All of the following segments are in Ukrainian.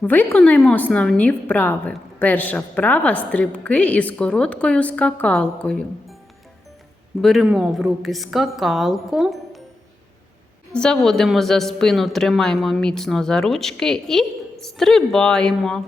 Виконаймо основні вправи. Перша вправа стрибки із короткою скакалкою. Беремо в руки скакалку, заводимо за спину, тримаємо міцно за ручки і стрибаємо,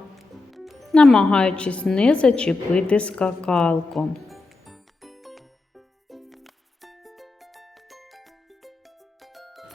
намагаючись не зачепити скакалку.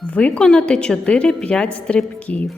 Виконати 4-5 стрибків.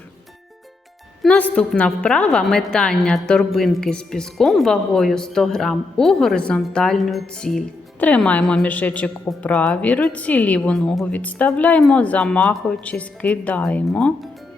Наступна вправа метання торбинки з піском вагою 100 грам у горизонтальну ціль. Тримаємо мішечок у правій руці, ліву ногу відставляємо, замахуючись, кидаємо.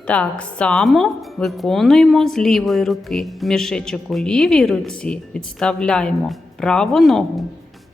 Так само виконуємо з лівої руки. Мішечок у лівій руці відставляємо праву ногу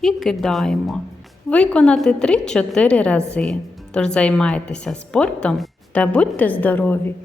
і кидаємо. Виконати 3-4 рази. Тож займайтеся спортом та будьте здорові!